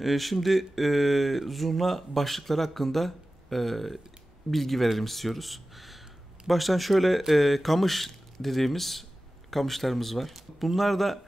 E, şimdi e, zurna başlıkları hakkında e, bilgi verelim istiyoruz. Baştan şöyle e, kamış dediğimiz kamışlarımız var. Bunlar da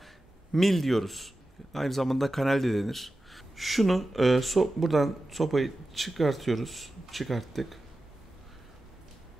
mil diyoruz. Aynı zamanda kanal de denir. Şunu e, so, buradan sopayı çıkartıyoruz. Çıkarttık.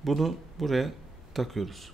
Bunu buraya takıyoruz.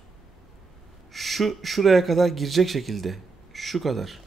Şu şuraya kadar girecek şekilde şu kadar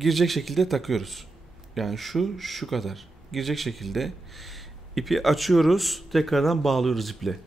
girecek şekilde takıyoruz. Yani şu şu kadar girecek şekilde ipi açıyoruz, tekrardan bağlıyoruz iple.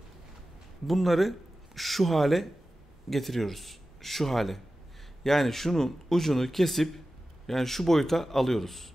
Bunları şu hale getiriyoruz. Şu hale. Yani şunun ucunu kesip yani şu boyuta alıyoruz.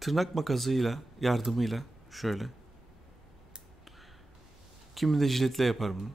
Tırnak makasıyla yardımıyla şöyle. Kimi de jiletle yapar bunu.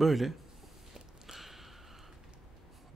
Böyle.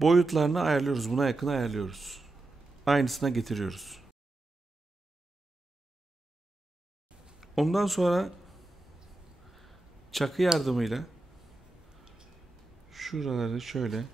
Boyutlarını ayarlıyoruz. Buna yakın ayarlıyoruz. Aynısına getiriyoruz. Ondan sonra çakı yardımıyla şuraları şöyle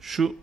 şu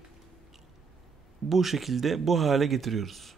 bu şekilde bu hale getiriyoruz.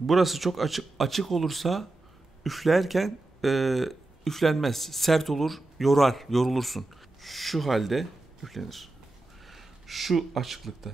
Burası çok açık açık olursa üflerken e, üflenmez. Sert olur, yorar, yorulursun. Şu halde üflenir. Şu açıklıkta.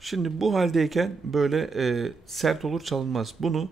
Şimdi bu haldeyken böyle e, sert olur çalınmaz. Bunu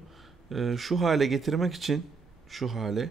e, şu hale getirmek için şu hale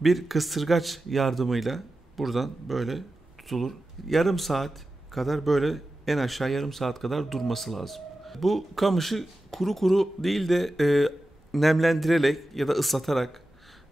bir kıstırgaç yardımıyla buradan böyle tutulur. Yarım saat kadar böyle en aşağı yarım saat kadar durması lazım. Bu kamışı kuru kuru değil de e, nemlendirerek ya da ıslatarak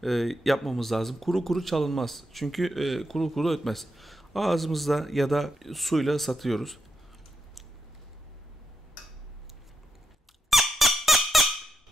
e, yapmamız lazım. Kuru kuru çalınmaz. Çünkü e, kuru kuru ötmez. Ağzımızda ya da suyla ıslatıyoruz.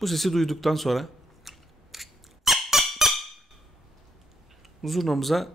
Bu sesi duyduktan sonra zurnamıza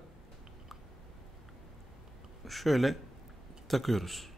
şöyle takıyoruz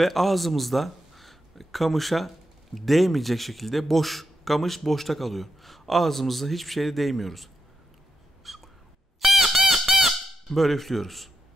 ve ağzımızda kamışa değmeyecek şekilde boş, kamış boşta kalıyor. Ağzımızda hiçbir şeye değmiyoruz. Böyle üflüyoruz.